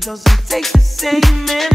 Doesn't take the same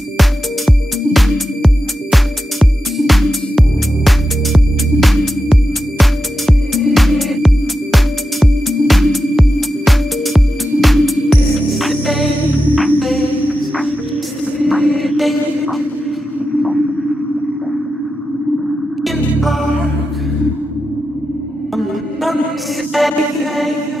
In the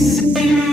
Yes.